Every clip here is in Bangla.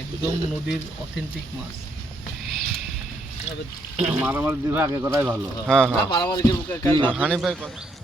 একদম নদীর অথেন্টিক মাছ। মারামারি দিবে আগে করাই ভালো। হ্যাঁ হ্যাঁ।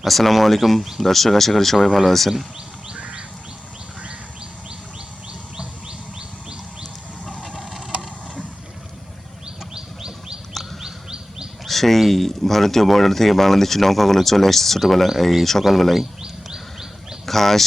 আসসালামু আলাইকুম দর্শক আশা করি সবাই ভালো আছেন। সেই ভারতীয় বর্ডার থেকে বাংলাদেশি নৌকাগুলো চলে আসছে ছোটোবেলা এই সকালবেলায়। ঘাস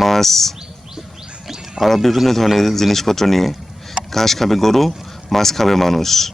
মাছ আরও বিভিন্ন ধরনের জিনিসপত্র নিয়ে ঘাস খাবে গরু, মাছ খাবে মানুষ।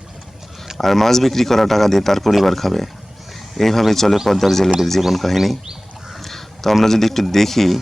আর মাছ বিক্রি করা টাকা দিয়ে তার পরিবার খাবে। এইভাবে চলে পদ্মার জেলেদের জীবন কাহিনী। তো আমরা যদি একটু দেখি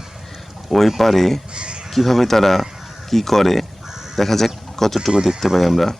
ওই পারে কীভাবে তারা কি করে, দেখা যাক কতটুকু দেখতে পাই আমরা।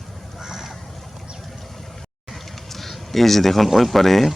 এই যে দেখুন, ওই পারে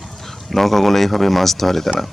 নৌকাগুলো এইভাবে মাছ ধরে তারা।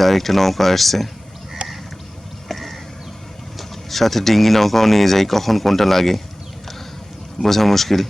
যে আরেকটা নৌকা আসছে। সাথে ডিঙ্গি নৌকাও নিয়ে যাই কখন কোনটা লাগে। বোঝা মুশকিল।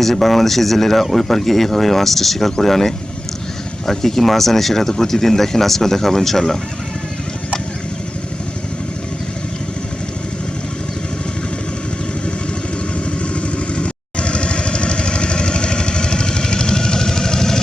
এই যে বাংলাদেশের জেলেরা ওই পার্কে এইভাবে মাছটা শিকার করে আনে। আর কি কি মাছ আনে সেটা তো প্রতিদিন দেখেন, আজকেও দেখাবো ইনশাল্লাহ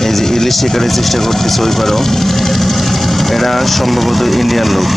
এই যে ইলিশ শিকারের চেষ্টা করতেছে ওই পারও। এরা সম্ভবত ইন্ডিয়ান লোক।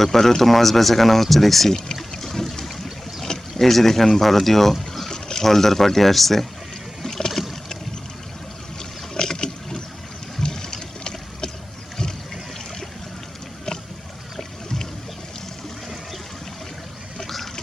ওই পারেও তো মাছ বেচা কেনা হচ্ছে, দেখছি। এই যে দেখেন ভারতীয় হলদার পার্টি আসছে।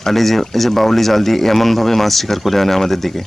আর এই যে এই যে বাউলি জাল দিয়ে এমনভাবে মাছ শিকার করে আনে আমাদের দিকে।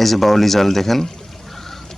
এই যে বাউলি জাল দেখেন,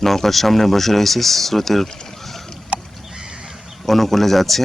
নৌকার সামনে বসে রয়েছে, স্রোতের অনুকূলে যাচ্ছে।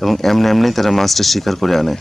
এবং এমনি এমনি তারা মাছটা শিকার করে আনে।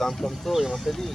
দাম কম তো এই মাছেরই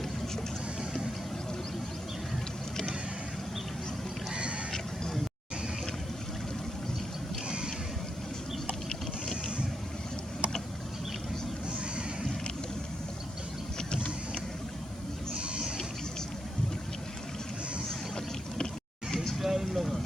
নাজিম ভাই বেড়েছে না আমি ওই জাল নেব আমি নেব না আমি জাল নেব ওই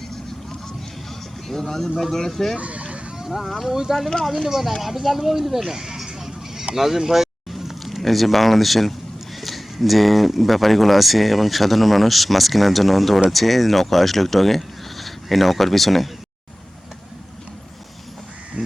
নেবে এই যে বাংলাদেশের যে ব্যাপারীগুলো আছে এবং সাধারণ মানুষ মাছ কেনার জন্য দৌড়াচ্ছে নৌকা আসলো একটু আগে। এই নৌকার পিছনে।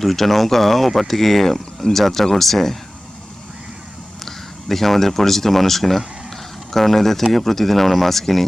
দুইটা নৌকা ওপার থেকে যাত্রা করছে। দেখি আমাদের পরিচিত মানুষ কিনা। কারণ এদের থেকে প্রতিদিন আমরা মাছ কিনি।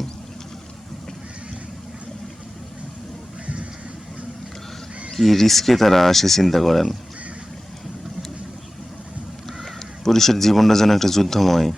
কি রিস্কে তারা আসে চিন্তা করেন? পুলিশের জীবনটা যেন একটা যুদ্ধময়।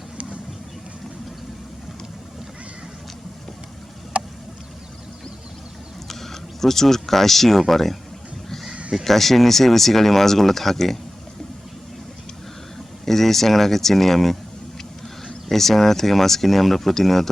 প্রচুর কাশিও পারে। এই কাশির নিচে বেসিক্যালি মাছগুলো থাকে। এই যে এই চ্যাংড়াকে চিনি আমি। এই চ্যাংড়া থেকে মাছ কিনি আমরা প্রতিনিয়ত।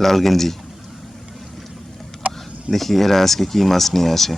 লাল গেঞ্জি। দেখি এরা আজকে কি মাছ নিয়ে আসে।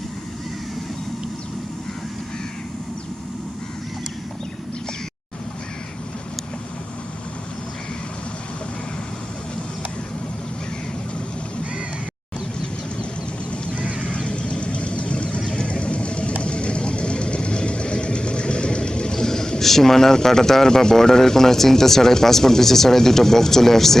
সীমানার কাটাতার বা বর্ডারের কোনো চিন্তা ছাড়াই পাসপোর্ট ভিসা ছাড়াই দুটো বক চলে আসছে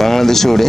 বাংলাদেশে উড়ে।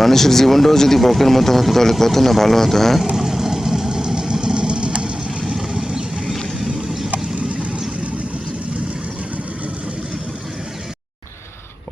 মানুষের জীবনটাও যদি বকের মতো হতো, তাহলে কত না ভালো হতো হ্যাঁ?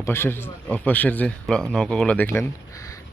ওপাশের ওপাশের যে নৌকাগুলো দেখলেন,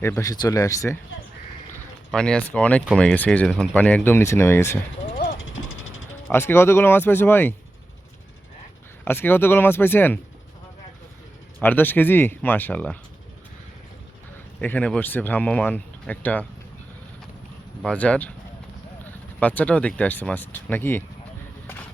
এর পাশে চলে আসছে। পানি আজকে অনেক কমে গেছে, এই যে দেখুন, পানি একদম নিচে নেমে গেছে। আজকে কতগুলো মাছ পাইছো ভাই? আজকে কতগুলো মাছ পাইছেন? আট দশ কেজি? মাশাল্লাহ এখানে বসছে ভ্রাম্যমান একটা বাজার। বাচ্চাটাও দেখতে আসছে মাছ নাকি?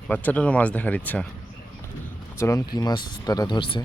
বাচ্চাটারও মাছ দেখার ইচ্ছা। চলুন কি মাছ তারা ধরছে?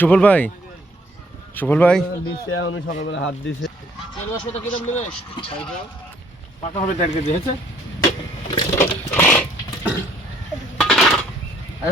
সুফল ভাই? সুফল ভাই? আমি সকালবেলা হাত দিছে। হবে দেড় কেজি হয়েছে?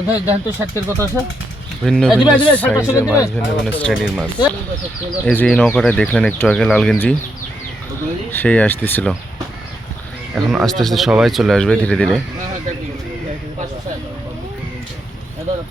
ভাই দেখেন তো ষাটের কথা আছে। ভিন্ন ভিন্ন সাইজের মাছ ভিন্ন ভিন্ন শ্রেণির মাছ এই যে এই নৌকাটা দেখলেন একটু আগে লালগেঞ্জি সেই আসতেছিল। এখন আস্তে আস্তে সবাই চলে আসবে ধীরে ধীরে। হ্যাঁ হ্যাঁ দেখি পাঁচশো ষাট এই ধরো।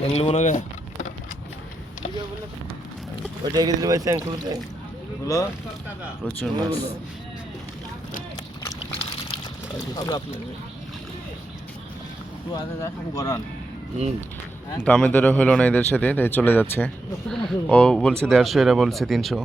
ট্যাংলি মনে হয়। ওইটা কি ভাই? ট্যাং শুরুতে প্রচুর মাছ। দামে দরে হলো না এদের সাথে তাই চলে যাচ্ছে। ও বলছে দেড়শো এরা বলছে তিনশো।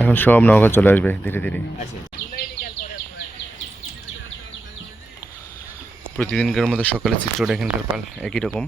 এখন সব নৌকা চলে আসবে ধীরে ধীরে। প্রতিদিনকার মতো সকালে চিত্রটা এখানকার পাল একই রকম।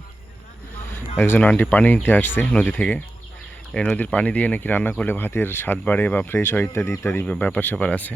একজন আন্টি পানি নিতে আসছে নদী থেকে। এই নদীর পানি দিয়ে নাকি রান্না করলে ভাতের স্বাদ বাড়ে বা ফ্রেশ হয় ইত্যাদি ইত্যাদি ব্যাপার স্যাপার আছে।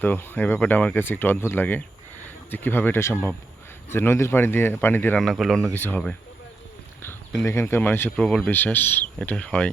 তো এই ব্যাপারটা আমার কাছে একটু অদ্ভুত লাগে যে কীভাবে এটা সম্ভব? যে নদীর পানি দিয়ে পানি দিয়ে রান্না করলে অন্য কিছু হবে। কিন্তু এখানকার মানুষের প্রবল বিশ্বাস এটা হয়।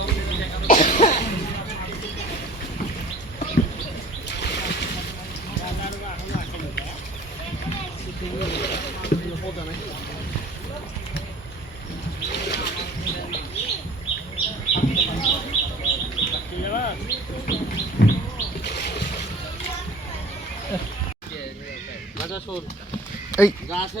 এই। যা আছে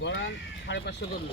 গড়ান সাড়ে পাঁচশো করল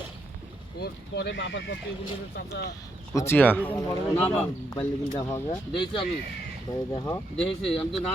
ওর পরে মাপার পর তুই বললি চাচা কুচিয়া। না বা পারলে কিন্তু হবে। দেখছি আমি। দেখো দেখেছি। আমি তো না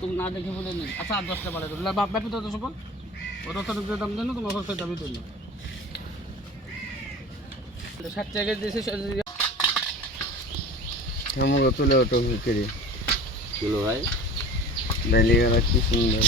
তুমি না দেখে বলে নি আচ্ছা আট দশটা বাড়াই দেবো বাপ ব্যাপী তো সকল ওর যে দাম দেন তোমার ওখানে দামই দিল ষাট টাকা দিয়েছে আমাকে তুলে ওটো কেড়ে চলো ভাই।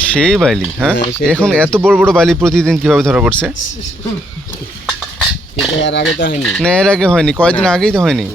সেই বাইলি হ্যাঁ? হ্যাঁ, সেই এখন এত বড় বড় বাইলি প্রতিদিন কীভাবে ধরা পড়ছে? কিন্তু আগে তো হয়নি। না এর আগে হয়নি কয়দিন আগেই তো হয়নি।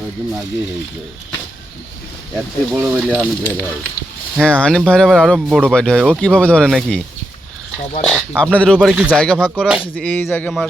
হয়। হ্যাঁ হানিফ ভাইয়ের আবার আরও বড় বাইলি হয়। ও কীভাবে ধরে নাকি? আপনাদের ওপারে কি জায়গা ভাগ করা আছে যে এই জায়গায় মার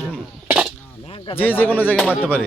যে যে কোনো জায়গায় মারতে পারে।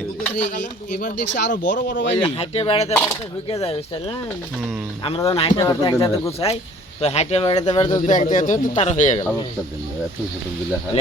এবার দেখছি আরও বড় বড় হাইটে বেড়াতে বেড়াতে ঢুকে যায় বুঝতে আমরা যখন হাইটে বেড়াতে একসাথে গুছাই তো হাইটে বেড়াতে বেড়াতে যদি এক জায়গাতে হতো তার হয়ে গেল। অবস্থা দিন এত ছোট দিলে হয়।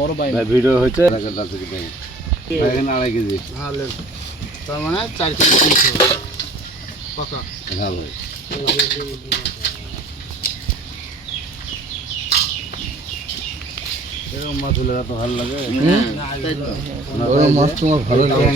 বড় ভাই ভিডিও হচ্ছে আড়াই কেজি। তার মানে চার কেজি পাকা। ভালো। এরকম মাছ হলে এত ভালো লাগে? মাছ তোমার ভালো লাগে।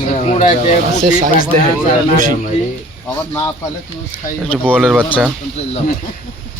আবার না পালে তুমি খাই একটু বলের বাচ্চা।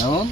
এমন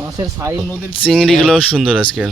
মাছের সাইজ নদীর চিংড়িগুলোও সুন্দর আজকের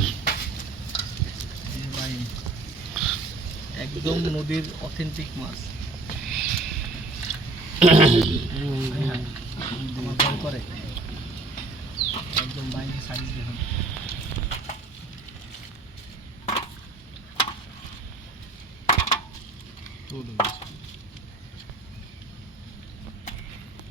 একদম নদীর অথেন্টিক মাছ। করে। একদম বাইরে সাইজ দেখুন।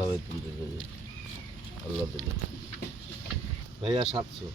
হবে আল্লাহ ভাইয়া সাতশো।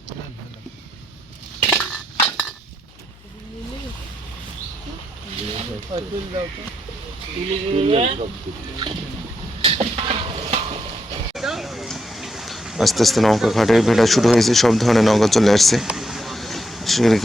আস্তে আস্তে নৌকা ঘাটে ভেড়া শুরু হয়েছে, সব ধরনের নৌকা চলে আসছে।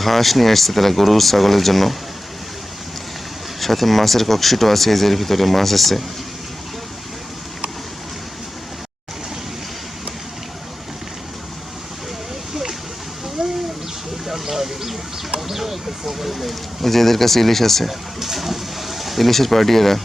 ঘাস নিয়ে আসছে তারা গরু, ছাগলের জন্য। সাথে মাছের ককশিটও আছে এর ভিতরে মাছ আছে। এই যে এদের কাছে ইলিশ আছে ইলিশের পার্টি এরা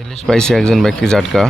ইলিশ একজন ব্যক্তি জাটকা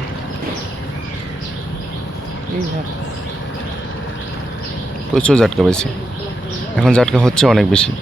প্রচুর জাটকা পাইছে। এখন জাটকা হচ্ছে অনেক বেশি।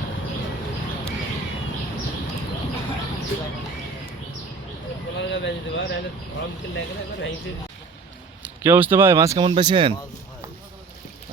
কি অবস্থা ভাই? মাছ কেমন পাইছেন?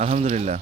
আলহামদুলিল্লাহ।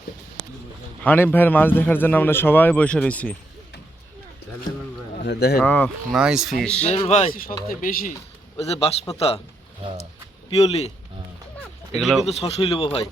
হানিফ ভাইয়ের মাছ দেখার জন্য আমরা সবাই বসে রয়েছি দেখেন। নাইস ফিশ ভাই। সবচেয়ে বেশি। ওই যে বাঁশপাতা। পিওলি। এগুলো কিন্তু ছশোই নেব ভাই।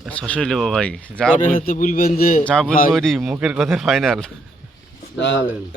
ভাই। যা হাতে বলবেন যে যা বলব মুখের কথা ফাইনাল তা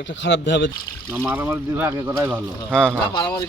একটা খারাপ দেখাবে না মারামারি দিবে আগে করাই ভালো। হ্যাঁ হ্যাঁ। মারামারি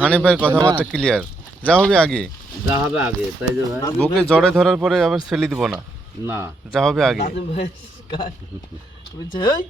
হানিফ ভাইয়ের কথাবার্তা ক্লিয়ার যা হবে আগে। যা হবে আগে তাই যে ভাই? বুকে জড়ে ধরার পরে আবার ফেলে দিব না। না। যা হবে আগে। নাজিম ভাই গায়। বলছে, "এই,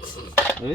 এই,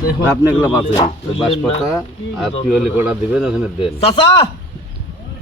দেখো, আপনি এগুলো বাঁচেন। বাঁশপাতা আর পিওলি কটা দিবেন ওখানে দেন। চাচা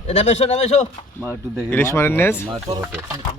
এ নামে এসো নামে এসো। মা একটু দেখি ইলিশ মারের নেস?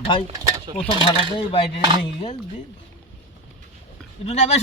ভাই প্রথম ভাড়াতে বাইরে ভেঙে গেল একটু নামে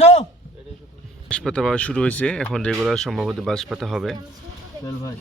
বাঁশপাতা শুরু হয়েছে। এখন রেগুলার সম্ভবত বাঁশপাতা হবে। ভাই।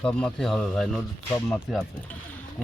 সব মাছই হবে ভাই নদীর সব মাছই আছে।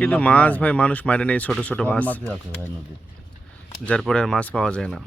কিন্তু মাছ মাছ ভাই মানুষ মারে নেই ছোট ছোট মাছ। মাছই আছে ভাই নদীর। যার পরে আর মাছ পাওয়া যায় না।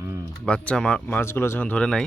বাচ্চা মাছগুলো যখন ধরে নাই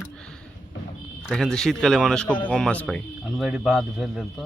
দেখেন যে শীতকালে মানুষ খুব কম মাছ পায়। আনবাড়ি বাঁধ ফেললেন তো।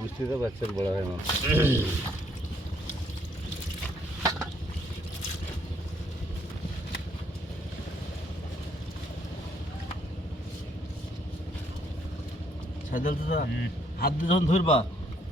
বুঝতে পারছেন বড় ভাই আমার হাত দিয়ে যখন ধরবা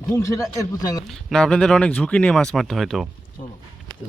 ঘুম সেটা এর পিছনে না আপনাদের অনেক ঝুঁকি নিয়ে মাছ মারতে হয় তো। চলো।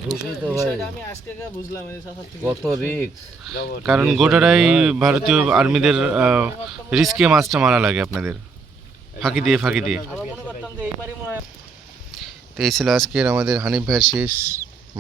ঝুঁকি তো ভাই। কারণ গোটাটাই ভারতীয় আর্মিদের রিস্কে মাছটা মারা লাগে আপনাদের। ফাঁকি দিয়ে ফাঁকি দিয়ে। তো এই ছিল আজকের আমাদের হানিফ ভাইয়ের শেষ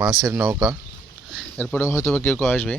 মাছের নৌকা। এরপরে হয়তো বা কেউ কেউ আসবে।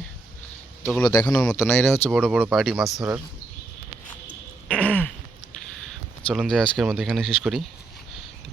তো ওগুলো দেখানোর মতো না এরা হচ্ছে বড় বড় পার্টি মাছ ধরার। চলুন যে আজকের মধ্যে এখানে শেষ করি।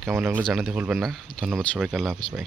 কেমন লাগল জানাতে ভুলবেন না। ধন্যবাদ সবাইকে, আল্লাহ হাফিজ ভাই